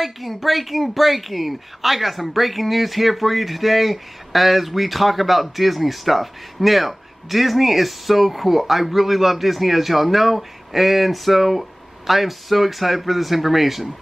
breaking, breaking, breaking. I got some breaking news here for you today as we talk about Disney stuff. Now, Disney is so cool. I really love Disney as y'all know, and so I am so excited for this information.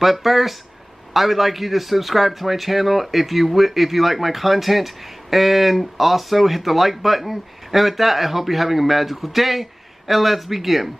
But first, I would like you to subscribe to my channel if you would if you like my content and also hit the like button. And with that, I hope you're having a magical day and let's begin.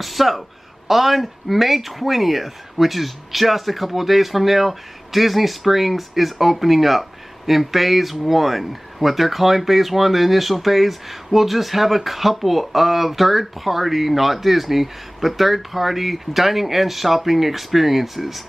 So, on May 20th, which is just a couple of days from now, Disney Springs is opening up in phase one. What they're calling phase one, the initial phase, will just have a couple of third party, not Disney, but third party dining and shopping experiences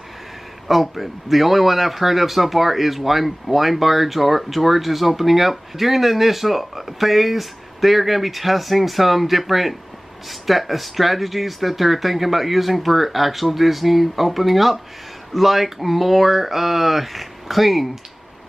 open. The only one I've heard of so far is Wine, Wine Bar George is opening up. During the initial phase, they are going to be testing some different st strategies that they're thinking about using for actual Disney opening up. Like more uh, cleaning.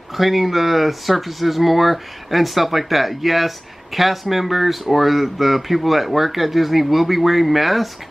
Cleaning the surfaces more and stuff like that. Yes, cast members or the people that work at Disney will be wearing masks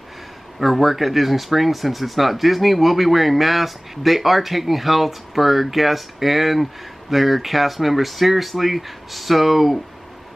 or work at Disney Springs since it's not Disney will be wearing masks. They are taking health for guests and their cast members seriously so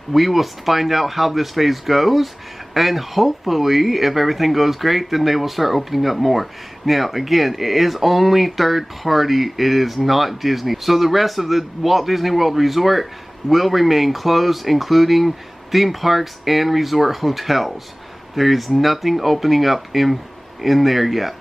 we will find out how this phase goes and hopefully if everything goes great then they will start opening up more. Now again it is only third party. It is not Disney. So the rest of the Walt Disney World Resort will remain closed including theme parks and resort hotels. There is nothing opening up in in there yet.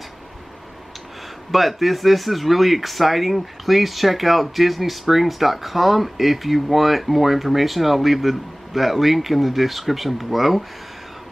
But this this is really exciting. Please check out disneysprings.com if you want more information. I'll leave the that link in the description below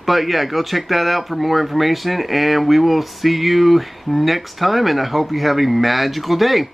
but yeah, go check that out for more information and we will see you next time and I hope you have a magical day.